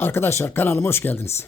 Arkadaşlar kanalıma hoş geldiniz.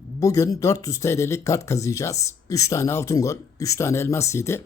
Bugün 400 TL'lik kart kazıyacağız. 3 tane altın gol, 3 tane elmas 7,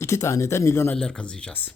2 tane de milyonerler kazıyacağız.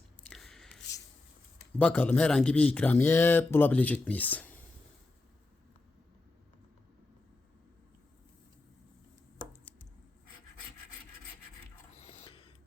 Bakalım herhangi bir ikramiye bulabilecek miyiz?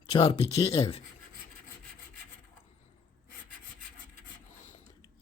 Çarpı 2 ev.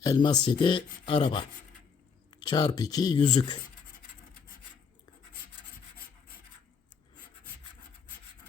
Elmas 7 araba. Çarpı 2 yüzük.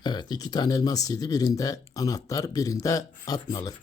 Evet iki tane elmas yedi. Birinde anahtar birinde atmalı.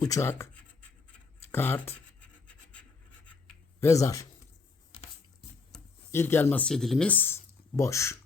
Uçak. Kart. Ve zar. İlk elmas yedilimiz boş.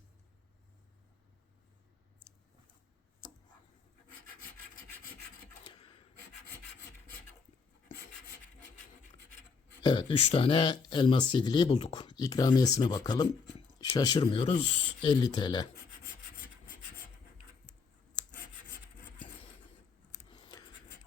Evet 3 tane elmas yediliği bulduk. İkramiyesine bakalım. Şaşırmıyoruz. 50 TL.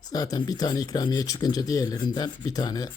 Zaten bir tane ikramiye çıkınca diğerlerinden bir tane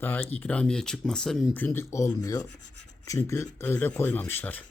daha ikramiye çıkması mümkün olmuyor. Çünkü öyle koymamışlar.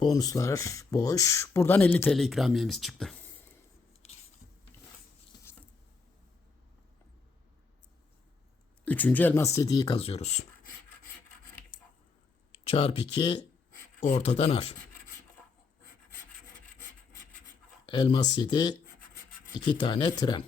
Bonuslar boş. Buradan 50 TL ikramiyemiz çıktı. Üçüncü elmas yediği kazıyoruz. Çarpı 2 ortadan ar. Elmas 7 iki tane tren.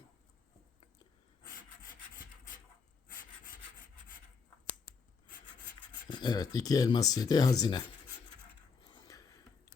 Evet iki elmas 7 hazine.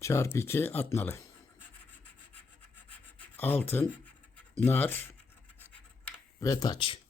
Çarpı 2 atnalı. Altın, nar ve taç.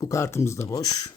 Bu kartımız da boş.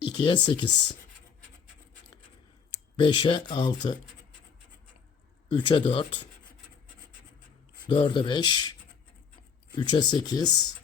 İkiye sekiz. Beşe altı. Üçe dört. Dörde beş. Üçe sekiz.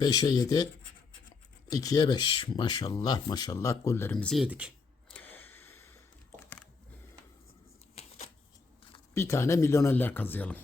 Beşe yedi. ikiye beş. Maşallah maşallah gollerimizi yedik. Bir tane milyonerler kazıyalım.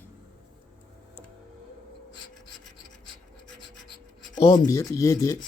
11, 7,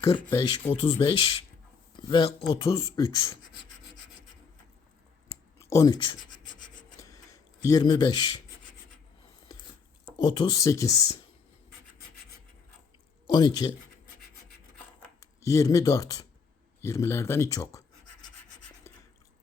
45, 35 ve 33. 13. 25. 38. 12. 24. 20'lerden hiç yok.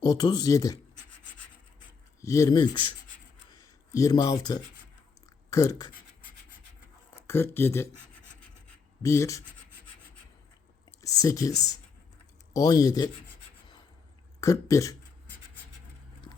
37. 23 26 40 47 1 8 17 41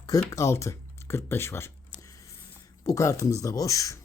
46 45 var. Bu kartımız da boş.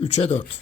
Üçe dört.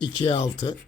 İkiye altı.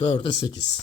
4'e 8.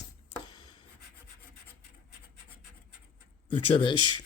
3'e 5.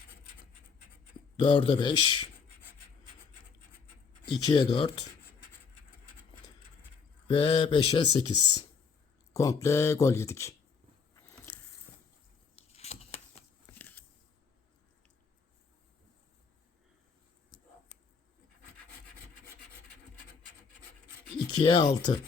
4'e 5. 2'ye 4. Ve 5'e 8. Komple gol yedik. İkiye altı.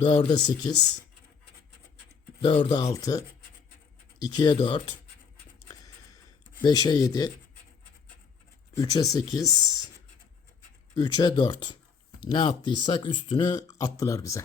Dörde sekiz. 4'e 6, 2'ye 4, 5'e 7, 3'e 8, 3'e 4. Ne attıysak üstünü attılar bize.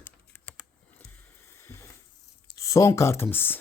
Son kartımız.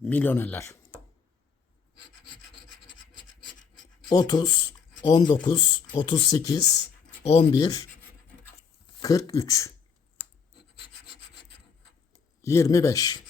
Milyonerler. 30, 19, 38, 11, 43, 25,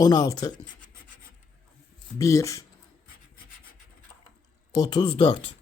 16 1 34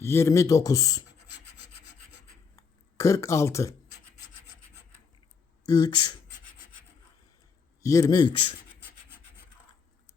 29 46 3 23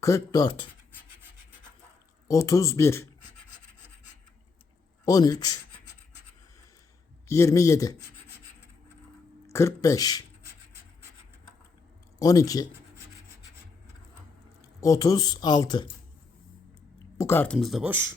44 31 13 27 45 12 36 Bu kartımız da boş.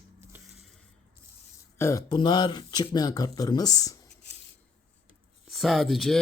Evet bunlar çıkmayan kartlarımız. Sadece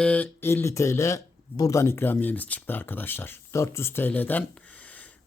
50 TL buradan ikramiyemiz çıktı arkadaşlar. 400 TL'den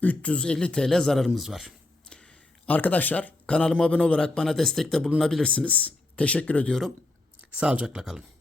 350 TL zararımız var. Arkadaşlar kanalıma abone olarak bana destekte bulunabilirsiniz. Teşekkür ediyorum. Sağlıcakla kalın.